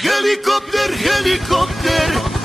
Helicopter, helicopter.